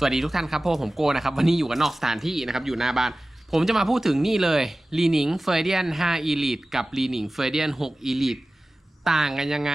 สวัสดีทุกท่านครับพวกผมโกนะครับ วันนี้อยู่กันนอกสถานที่นะครับ อยู่หน้าบ้าน ผมจะมาพูดถึงนี่เลยลีนิงเฟอร์เดียน5 Elite กับลีนิงเฟอร์เดียน6 Elite ต่างกันยังไง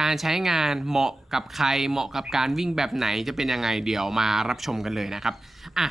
การใช้งานเหมาะกับใครเหมาะกับการวิ่งแบบไหนจะเป็นยังไงเดี๋ยวมารับชมกันเลยนะครับอะ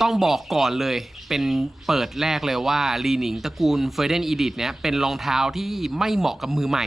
ต้องบอกก่อนเลยเป็นเปิดแรกเลยว่าลีนิงตระกูลเฟอร์เดียนอีดิทเนี่ยเป็นรองเท้าที่ไม่เหมาะกับมือใหม่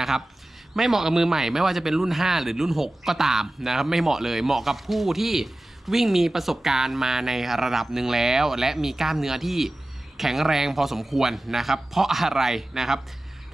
นะครับ ไม่เหมาะกับมือใหม่ ไม่ว่าจะเป็นรุ่น 5 หรือรุ่น 6 ก็ตามนะครับไม่เหมาะเลยเหมาะกับผู้ที่วิ่งมีประสบการณ์มาในระดับหนึ่งแล้ว และมีกล้ามเนื้อที่แข็งแรงพอสมควรนะครับ เพราะอะไรนะครับ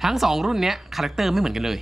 ทั้ง 2 รุ่นเนี้ยคาแรคเตอร์ไม่เหมือนกันเลย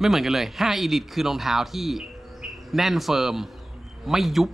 ไม่เหมือนกันเลย5 Elite คือรองเท้าที่แน่นเฟิร์ม ไม่ยุบ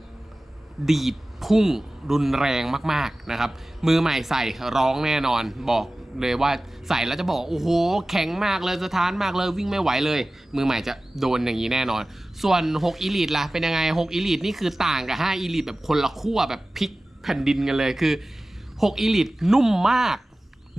ดีด พุ่งรุนแรงมากๆนะครับ มือใหม่ใส่ร้องแน่นอนบอกเลยว่าใส่แล้วจะบอกโอ้โหแข็งมากเลยสถานมากเลยวิ่งไม่ไหวเลย มือใหม่จะโดนอย่างนี้แน่นอน ส่วน6 Elite ล่ะเป็นยังไง6 Elite นี่คือต่างกับ5 Elite แบบคนละขั้วแบบพลิกแผ่นดินกันเลยคือ6 Elite นุ่มมาก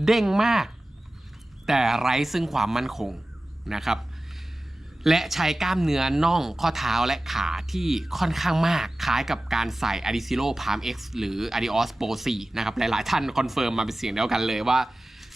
เด้งมาก แต่ไร้ซึ่งความมั่นคงนะครับ และใช้กล้ามเนื้อน่องข้อเท้าและขาที่ค่อนข้างมากคล้ายกับการใส่ a d i s i l o Palm X หรือ Adios Pro 4นะครับหลายๆท่านคอนเฟิร์มมาเป็นเสียงเดียวกันเลยว่า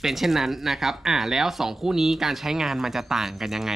เป็นเช่นนั้นนะครับอ่าแล้ว 2 คู่นี้การใช้งานมันจะต่างกันยังไง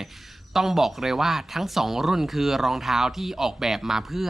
ต้องบอกเลยว่าทั้ง 2 รุ่นคือรองเท้าที่ออกแบบมาเพื่อ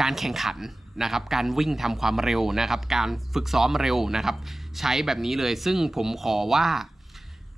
การแข่งขันนะครับการวิ่งทำความเร็วนะครับ การฝึกซ้อมเร็วนะครับ ใช้แบบนี้เลยซึ่งผมขอว่า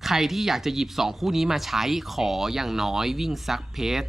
ใครที่อยากจะหยิบ 2 คู่นี้มาใช้ขออย่างน้อยวิ่งซักเพจ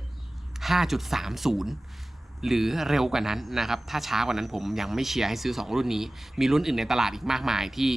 5.30 หรือเร็วกว่านั้นนะครับ ถ้าช้ากว่านั้นผมยังไม่เชียร์ให้ซื้อ 2 รุ่นนี้ มีรุ่นอื่นในตลาดอีกมากมายที่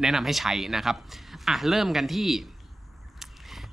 แนะนำให้ใช้นะครับอะเริ่มกันที่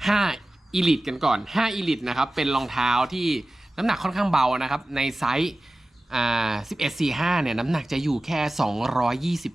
5 Elite กันก่อน 5 Elite นะครับ เป็นรองเท้าที่น้ำหนักค่อนข้างเบานะครับ ในไซส์อ่า1145เนี่ยน้ำหนักจะอยู่แค่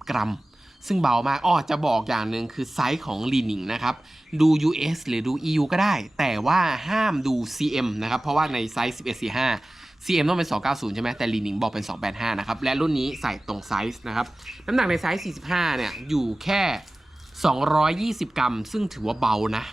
220 กรัม ซึ่งเบามากอ้อจะบอกอย่างหนึ่งคือไซส์ของลีนิงนะครับ ดู US หรือดู EU ก็ได้ แต่ว่าห้ามดู CM นะครับ เพราะว่าในไซส์ 1145 CM ต้องเป็น 290 ใช่ไหมแต่ลีนิงบอกเป็น 285 นะครับ และรุ่นนี้ใส่ตรงไซส์นะครับ น้ำหนักในไซส์ 45 เนี่ย อยู่แค่ 220 กรัม ซึ่งถือว่าเบานะ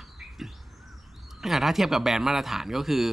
ถ้าเทียบกับแบรนด์มาตรฐานก็คือ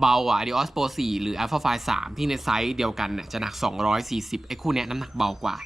เบากว่า Adios Pro 4 หรือ Alpha Fly 3ที่ในไซส์เดียวกันเนี่ยจะหนัก 240 ไอ้คู่เนี้ยน้ำหนักเบากว่า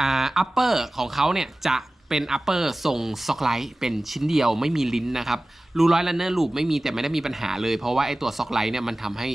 อ่า upper ของเขาเนี่ยจะเป็น upper ทรงซ็อกไลท์เป็นชิ้นเดียวไม่มีลิ้นนะครับรูร้อยลันเนอร์ลูปไม่มีแต่ไม่ได้มีปัญหาเลย เพราะว่าไอตัวซ็อกไลท์เนี่ยมันทำให้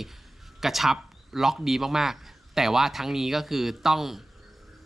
กระชับล็อกดีมากๆ แต่ว่าทั้งนี้ก็คือต้อง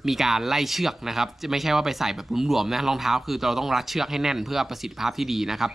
มีการไล่เชือกนะครับ จะไม่ใช่ว่าไปใส่แบบหลวมๆนะรองเท้าคือเราต้องรัดเชือกให้แน่นเพื่อประสิทธิภาพที่ดีนะครับ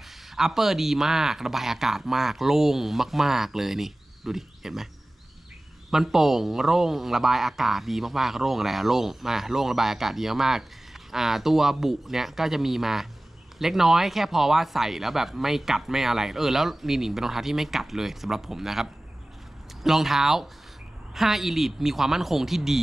upper ดีมากระบายอากาศมากโล่งมาก ๆเลยนี่ ดูดิ เห็นไหม มันโป่งโล่งระบายอากาศดีมากๆโล่งอะไรอะโล่งมาโล่งระบายอากาศดีมากๆอ่าตัวบุเนี่ยก็จะมีมาเล็กน้อยแค่พอว่าใส่แล้วแบบไม่กัดไม่อะไร เออแล้วนีหนิงเป็นรองเท้าที่ไม่กัดเลยสำหรับผมนะครับรองเท้า5 Elite มีความมั่นคงที่ดี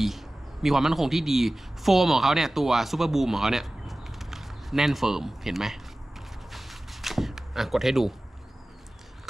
มีความมั่นคงที่ดี โฟมของเขาเนี่ยตัวซูเปอร์บูมของเขาเนี่ยแน่นเฟิร์มเห็นไหมอะกดให้ดู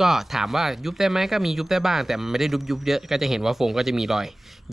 ก็ถามว่ายุบได้ไหมก็มียุบได้บ้าง แต่มันไม่ได้ยุบยุบเยอะก็จะเห็นว่าโฟมก็จะมีรอย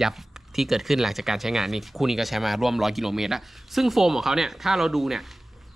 ยับที่เกิดขึ้นหลังจากการใช้งานนี่คู่นี้ก็ใช้มาร่วมร้อยกิโลเมตรแล้วซึ่งโฟมของเขาเนี่ยถ้าเราดูเนี่ย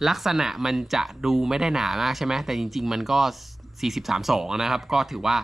ลักษณะมันจะดูไม่ได้หนามากใช่ไหมแต่จริง ๆ มันก็ 43 2 นะครับ ก็ถือว่า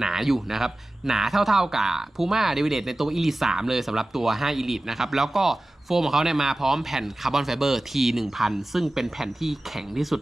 หนาอยู่นะครับ หนาเท่าๆกับ Puma d e v i d ในตัวอ Elite 3 เลยสำหรับตัว 5 Elite นะครับ แล้วก็โฟมของเขาเนี่ยมาพร้อมแผ่นคาร์บอนไฟเบอร์ T 1000ซึ่งเป็นแผ่นที่แข็งที่สุด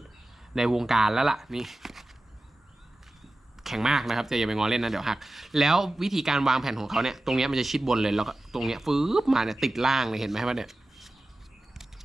ในวงการแล้วล่ะนี่ แข็งมากนะครับจะอย่าไปงอเล่นนะเดี๋ยวหัก แล้ววิธีการวางแผ่นของเขาเนี่ยตรงนี้มันจะชิดบนเลยแล้วก็ตรงนี้ฟืบมาเนี่ยติดล่างเลยเห็นไหมว่าเนี่ย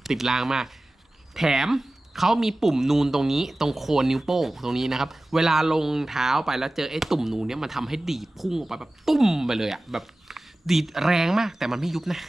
ติดล่างมาก แถมเขามีปุ่มนูนตรงนี้ตรงโคนนิ้วโป้งตรงนี้นะครับ เวลาลงเท้าไปแล้วเจอไอ้ตุ่มนูนเนี่ยมันทำให้ดีดพุ่งออกไปแบบตุ้มไปเลยอะแบบดีดแรงมาก แต่มันไม่ยุบนะ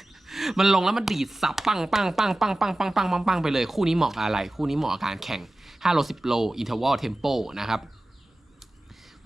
มันลงแล้วมันดีดสับปังปังปังปังปังปังปังปังปังไปเลยคู่นี้เหมาะอะไร คู่นี้เหมาะกับการแข่ง5โล10โลอินเทอร์วอลเทมโปนะครับ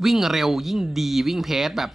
วิ่งเร็วยิ่งดีวิ่งเพสแบบ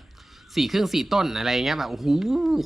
สี่ครึ่งสี่ต้นอะไรเงี้ยแบบโอ้โห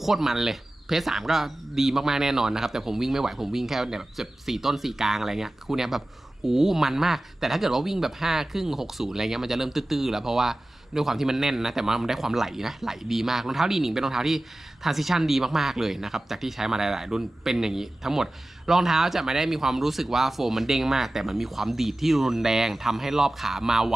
โคตรมันเลย เพสสามก็ดีมากๆแน่นอนนะครับ แต่ผมวิ่งไม่ไหวผมวิ่งแค่แบบสี่ต้นสี่กลางอะไรเงี้ยคู่นี้แบบ โอ้มันมาก แต่ถ้าเกิดว่าวิ่งแบบห้าครึ่งหกศูนย์อะไรเงี้ยมันจะเริ่มตื้อๆแล้วเพราะว่าด้วยความที่มันแน่นนะแต่มันได้ความไหลนะไหลดีมากรองเท้าดีหนิงเป็นรองเท้าที่ทรานซิชันดีมากๆเลยนะครับจากที่ใช้มาหลาย ๆ รุ่นเป็นอย่างนี้ ทั้งหมดรองเท้าจะไม่ได้มีความรู้สึกว่าโฟมมันเด้งมาก แต่มันมีความดีดที่รุนแรงทำให้รอบขามาไว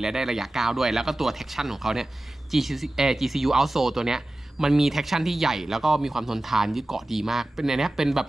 และได้ระยะก้าวด้วย แล้วก็ตัว traction ของเขาเนี่ย GCU เอ GCU outsole ตัวเนี้ยมันมีแท็กชั่นที่ใหญ่แล้วก็มีความทนทานยึดเกาะดีมาก เป็นในนี้เป็นแบบ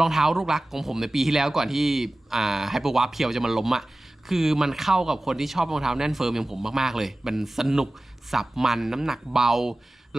รองเท้าลูกรักของผมในปีที่แล้วก่อนที่อ่าไฮเปอร์วาร์ปเพียวจะมาล้มอะ่ะคือมันเข้ากับคนที่ชอบรองเท้าแน่นเฟิร์มอย่างผมมาก ๆ เลย มันสนุกสับมันน้ำหนักเบา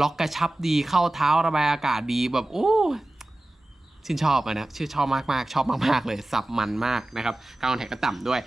ล็อกกระชับดีเข้าเท้าระบายอากาศดีแบบโอ้ชื่นชอบอะนะชื่นชอบมากๆ ชอบมากๆเลย สับมันมากนะครับการคอนแทคก็ต่ำด้วย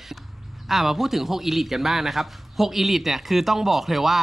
อ่ามาพูดถึง6 Elite กันบ้างนะครับ6 Elite เนี่ยคือต้องบอกเลยว่า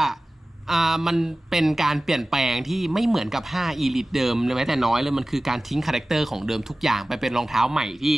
อ่ามันเป็นการเปลี่ยนแปลงที่ไม่เหมือนกับ 5 Elite เดิมเลยแม้แต่น้อยเลยมันคือการทิ้งคาแรคเตอร์ของเดิมทุกอย่างไปเป็นรองเท้าใหม่ที่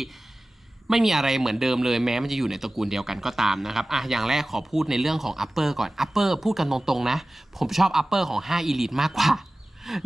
ไม่มีอะไรเหมือนเดิมเลยแม้มันจะอยู่ในตระกูลเดียวกันก็ตามนะครับอะอย่างแรกขอพูดในเรื่องของ upper ก่อน upper พูดกันตรงๆนะ ผมชอบ upper ของ 5 elite มากกว่า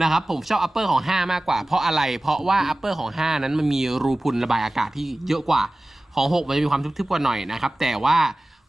นะครับผมชอบ upper ของ 5 มากกว่า เพราะอะไรเพราะว่า upper ของ 5 นั้นมันมีรูพุนระบายอากาศที่เยอะกว่าของ 6 มันจะมีความทึบๆกว่าหน่อยนะครับแต่ว่า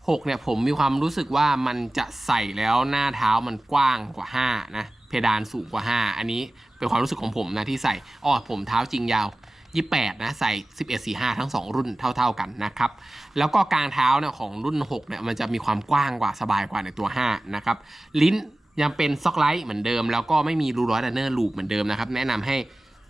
6เนี่ยผมมีความรู้สึกว่ามันจะใส่แล้วหน้าเท้ามันกว้างกว่า 5 นะ เพดานสูงกว่า 5 อันนี้เป็นความรู้สึกของผมนะที่ใส่อ้อผมเท้าจริงยาว 28 นะ ใส่ 11 45 ทั้ง 2 รุ่นเท่า ๆกันนะครับ แล้วก็กลางเท้าเนี่ยของรุ่น 6 เนี่ยมันจะมีความกว้างกว่าสบายกว่าในตัว 5 นะครับ ลิ้นยังเป็นซ็อกไลท์เหมือนเดิม แล้วก็ไม่มีรูร้อยดันเนอร์ลูปเหมือนเดิมนะครับ แนะนำให้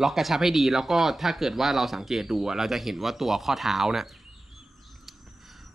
ล็อกกระชับให้ดี แล้วก็ถ้าเกิดว่าเราสังเกตดูเราจะเห็นว่าตัวข้อเท้าเนี่ย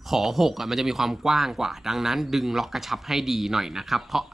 ขอหกอะมันจะมีความกว้างกว่า ดังนั้นดึงล็อกกระชับให้ดีหน่อยนะครับ เพราะ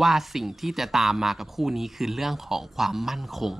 ว่าสิ่งที่จะตามมากับคู่นี้คือเรื่องของความมั่นคง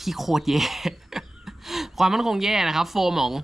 ที่โคตรแย่ ความมั่นคงแย่นะครับ โฟมของ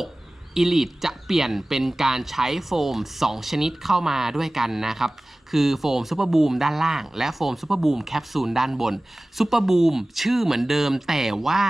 6 Elite จะเปลี่ยนเป็นการใช้โฟม 2 ชนิดเข้ามาด้วยกันนะครับ คือโฟมซูเปอร์บูมด้านล่าง และโฟมซูเปอร์บูมแคปซูลด้านบนซูเปอร์บูมชื่อเหมือนเดิมแต่ว่า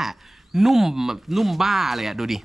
นุ่มนุ่มบ้าเลยอะดูดิ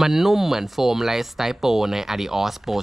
มันนุ่มเหมือนโฟมไลท์สไตล์โปใน Adios Pro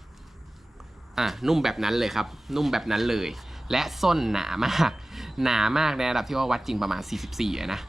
4อะ นุ่มแบบนั้นเลยครับ นุ่มแบบนั้นเลย และส้นหนามาก หนามากในระดับที่ว่าวัดจริงประมาณ 44นะ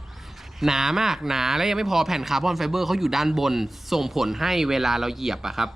หนามาก หนาแล้วยังไม่พอแผ่นคาร์บอนไฟเบอร์เขาอยู่ด้านบน ส่งผลให้เวลาเราเหยียบอะครับ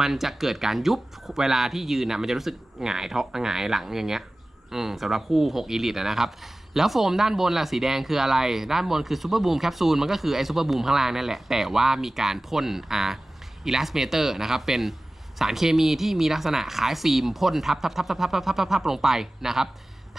มันจะเกิดการยุบเวลาที่ยืนอะมันจะรู้สึกหงายท้องหงายหลังอย่างเงี้ย อืมสำหรับคู่6อีลิตนะครับ แล้วโฟมด้านบนล่ะสีแดงคืออะไร ด้านบนคือซูเปอร์บูมแคปซูลมันก็คือไอซูเปอร์บูมข้างล่างนั่นแหละ แต่ว่ามีการพ่นอ่าอิลาสเมเตอร์นะครับ เป็นสารเคมีที่มีลักษณะคล้ายฟิล์มพ่นทับทับทับทับทับทับทับทับทับลงไปนะครับ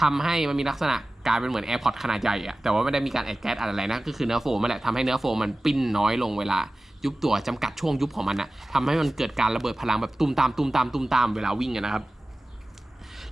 ทำให้มันมีลักษณะกลายเป็นเหมือน AirPods ขนาดใหญ่อะแต่ว่าไม่ได้มีการแอดแก๊สอะไรนะก็คือเนื้อโฟมนั่นแหละทำให้เนื้อโฟมมันปิ้นน้อยลงเวลา ยุบตัวจำกัดช่วงยุบของมันอะทำให้มันเกิดการระเบิดพลังแบบตุ้มตามตุ้มตามตุ้มตามเวลาวิ่งอะนะครับ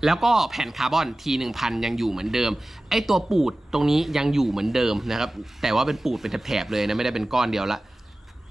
แล้วก็แผ่นคาร์บอน T1000 ยังอยู่เหมือนเดิม ไอตัวปูดตรงนี้ยังอยู่เหมือนเดิมนะครับ แต่ว่าเป็นปูดเป็นแถบๆเลยนะไม่ได้เป็นก้อนเดียวละ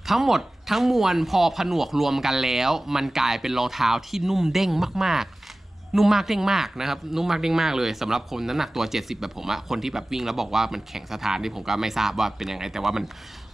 ทั้งหมดทั้งมวลพอผนวกรวมกันแล้ว มันกลายเป็นรองเท้าที่นุ่มเด้งมากๆ นุ่มมากเด้งมากนะครับ นุ่มมากเด้งมากเลยสำหรับคนน้ำหนักตัว 70 แบบผมอะคนที่แบบวิ่งแล้วบอกว่ามันแข็งสถานที่ผมก็ไม่ทราบว่าเป็นยังไงแต่ว่ามัน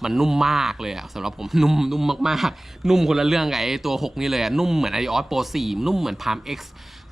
มันนุ่มมากเลยอะสำหรับผมนุ่มนุ่มมากๆ นุ่มคนละเรื่องกับไอตัว 6 นี่เลยอะนุ่มเหมือน Adios Pro 4นุ่มเหมือน Palm X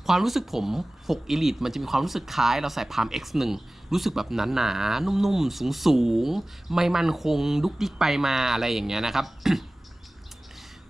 ความรู้สึกผม 6 Elite มันจะมีความรู้สึกคล้ายเราใส่ Palm X1 รู้สึกแบบหนาๆนุ่มๆ สูงๆ ไม่มั่นคงดุกดิกไปมาอะไรอย่างเงี้ยนะครับ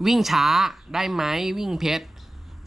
วิ่งช้าได้ไหมวิ่งเพชร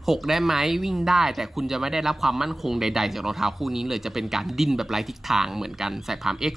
หกได้ไหมวิ่งได้ แต่คุณจะไม่ได้รับความมั่นคงใด ๆ จากรองเท้าคู่นี้เลยจะเป็นการดิ้นแบบไร้ทิศทางเหมือนกันใส่พาม X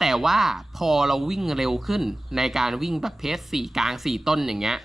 แต่ว่าพอเราวิ่งเร็วขึ้นในการวิ่งแบบเพสสี่กลางสี่ต้นอย่างเงี้ย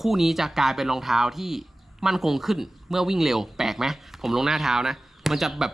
คู่นี้จะกลายเป็นรองเท้าที่ มั่นคงขึ้นเมื่อวิ่งเร็วแปลกไหมผมลงหน้าเท้านะ มันจะแบบ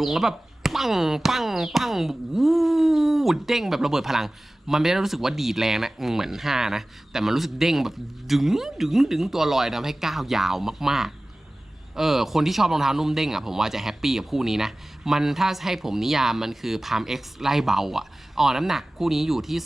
ลงแล้วแบบปังปังปังวู้เด้งแบบระเบิดพลัง มันไม่ได้รู้สึกว่าดีดแรงนะเหมือนห้านะ แต่มันรู้สึกเด้งแบบดึงดึงดึงตัวลอยทำให้ก้าวยาวมากๆ เออคนที่ชอบรองเท้านุ่มเด้งอะผมว่าจะแฮปปี้กับคู่นี้นะ มันถ้าให้ผมนิยามมันคือ Palm X ไล่เบาอะอ๋อน้ำหนักคู่นี้อยู่ที่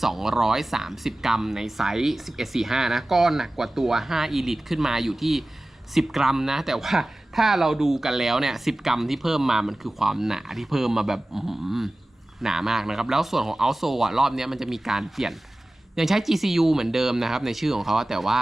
230 กรัมในไซส์ 1145 นะ ก็หนักกว่าตัว 5 Elite ขึ้นมาอยู่ที่ 10 กรัมนะ แต่ว่าถ้าเราดูกันแล้วเนี่ย10กรัมที่เพิ่มมามันคือความหนาที่เพิ่มมาแบบหนามากนะครับ แล้วส่วนของ o u t s o อะรอบนี้มันจะมีการเปลี่ยน ยังใช้ GCU เหมือนเดิมนะครับ ในชื่อของเขาแต่ว่า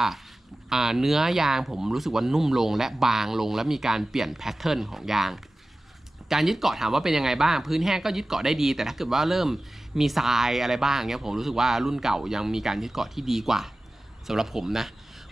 เนื้อยางผมรู้สึกว่านุ่มลงและบางลง และมีการเปลี่ยนแพทเทิร์นของยางการยึดเกาะถามว่าเป็นยังไงบ้าง พื้นแห้งก็ยึดเกาะได้ดี แต่ถ้าเกิดว่าเริ่มมีทรายอะไรบ้างเนี้ยผมรู้สึกว่ารุ่นเก่ายังมีการยึดเกาะที่ดีกว่าสำหรับผมนะ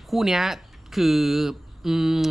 คู่นี้คือ อืม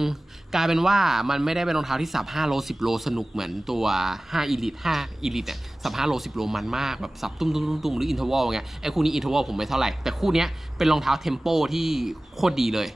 กลายเป็นว่ามันไม่ได้เป็นรองเท้าที่สับ5โล10 โลสนุกเหมือนตัว5 Elite 5 Elite เนี่ยสับ5โล10 โลมันมากแบบสับตุ้มตุ้มตุ้มตุ้มหรืออินทอร์วอลเงี้ยไอ้คู่นี้อินทอร์วอลผมไม่เท่าไหร่ แต่คู่นี้เป็นรองเท้าเทมโปที่โคตรดีเลย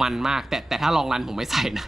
มันมากแต่แต่ถ้าลองรันผมไม่ใส่นะ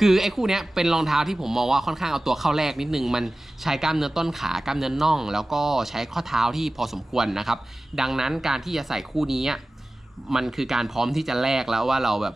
คือไอ้คู่นี้เป็นรองเท้าที่ผมมองว่าค่อนข้างเอาตัวเข้าแรกนิดนึง มันใช้กล้ามเนื้อต้นขากล้ามเนื้อน่อง แล้วก็ใช้ข้อเท้าที่พอสมควรนะครับ ดังนั้นการที่จะใส่คู่นี้มันคือการพร้อมที่จะแลกแล้วว่าเราแบบ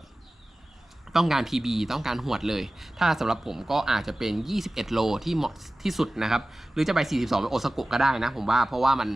ต้องการ PB ต้องการหวดเลย ถ้าสำหรับผมก็อาจจะเป็น 21 โลที่เหมาะที่สุดนะครับ หรือจะไป 42เป็นโอซากุก็ได้นะ ผมว่าเพราะว่ามัน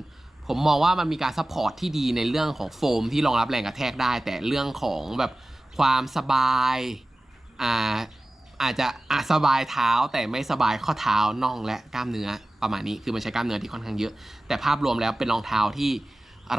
ผมมองว่ามันมีการซัพพอร์ตที่ดีในเรื่องของโฟมที่รองรับแรงกระแทกได้ แต่เรื่องของแบบความสบายอ่าอาจจะอาสบายเท้าแต่ไม่สบายข้อเท้าน่องและกล้ามเนื้อประมาณนี้คือมันใช้กล้ามเนื้อที่ค่อนข้างเยอะ แต่ภาพรวมแล้วเป็นรองเท้าที่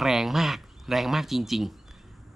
แรงมากแรงมากจริง ๆ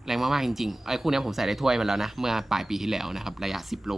แรงมากๆจริงๆไอ้คู่นี้ผมใส่ได้ถ้วยมาแล้วนะ เมื่อปลายปีที่แล้วนะครับ ระยะ 10 โล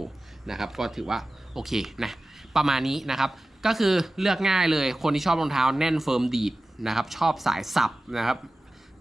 นะครับก็ถือว่าโอเคนะประมาณนี้นะครับ ก็คือเลือกง่ายเลยคนที่ชอบรองเท้าแน่นเฟิร์มดีดนะครับชอบสายสับนะครับ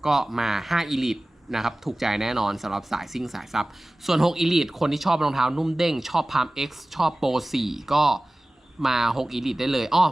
ก็มา5 Elite นะครับถูกใจแน่นอนสำหรับสายซิ่งสายซับ ส่วน 6 Elite คนที่ชอบรองเท้านุ่มเด้ง ชอบ Palm X ชอบ Pro 4 ก็มา 6 Elite ได้เลยอ้อ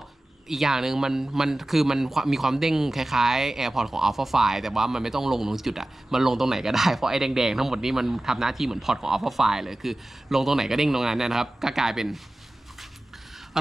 อีกอย่างหนึ่งมันมันคือมันมีความเด้งคล้ายๆ AirPods ของ Alpha f i แต่ว่ามันไม่ต้องลงตรงจุดอะมันลงตรงไหนก็ได้เพราะไอ้แดงๆทั้งหมดนี้มันทำหน้าที่เหมือนพอร์ตของ Alpha f i เลยคือ ลงตรงไหนก็เด้งตรงนั้นนะครับ ก็กลายเป็น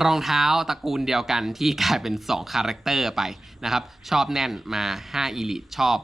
รองเท้าตระกูลเดียวกันที่กลายเป็น 2 คาแรคเตอร์ไปนะครับ ชอบแน่นมา 5 Elite ชอบ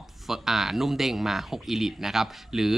อ่านุ่มเด้งมา 6 Elite นะครับ หรือ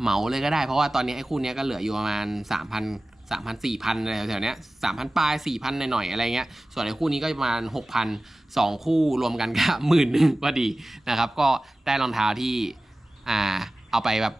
เหมาเลยก็ได้เพราะว่าตอนนี้ไอ้คู่นี้ก็เหลืออยู่ประมาณ 3,000 3,000 4,000อะไรแถวๆเนี้ย3,000ปลาย4,000หน่อยๆอะไรเงี้ย ส่วนไอ้คู่นี้ก็ประมาณ6,000 2คู่รวมกันก็หมื่นหนึ่งพอดีนะครับ ก็ได้รองเท้าที่อ่าเอาไปแบบ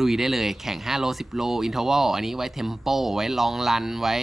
ลุยได้เลยแข่ง 5 โล 10 โล อินเทอร์วัลอันนี้ไว้เทมโปไว้ลองรัน ไว้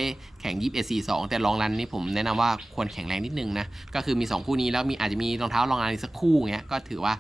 แข่ง21 42แต่ลองรันนี่ผมแนะนำว่าควรแข่งแรงนิดนึงนะ ก็คือมี 2 คู่นี้แล้วมีอาจจะมีรองเท้าลองรันอีกสักคู่เงี้ยก็ถือว่า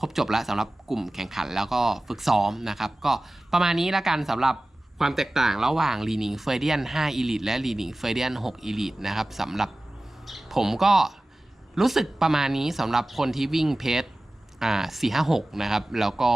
ครบจบแล้วสำหรับกลุ่มแข่งขันแล้วก็ฝึกซ้อมนะครับ ก็ประมาณนี้ละกันสำหรับ ความแตกต่างระหว่าง l e a n i n g f e r d i a n 5 Elite และ l e a n i n g f e r d i a n 6 Elite นะครับสำหรับผมก็รู้สึกประมาณนี้สำหรับคนที่วิ่งเพจอ่า456 นะครับ แล้วก็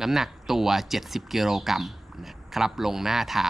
น้ำหนักตัว 70 กิโลกรัมนะครับลงหน้าเท้า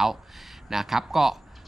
นะครับ ก็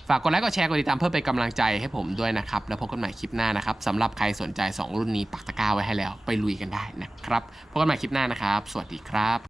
ฝากกดไลค์กดแชร์กดติดตามเพื่อเป็นกำลังใจให้ผมด้วยนะครับ แล้วพบกันใหม่คลิปหน้านะครับสำหรับใครสนใจ 2 รุ่นนี้ปักตะกร้าไว้ให้แล้วไปลุยกันได้นะครับพบกันใหม่คลิปหน้านะครับ สวัสดีครับ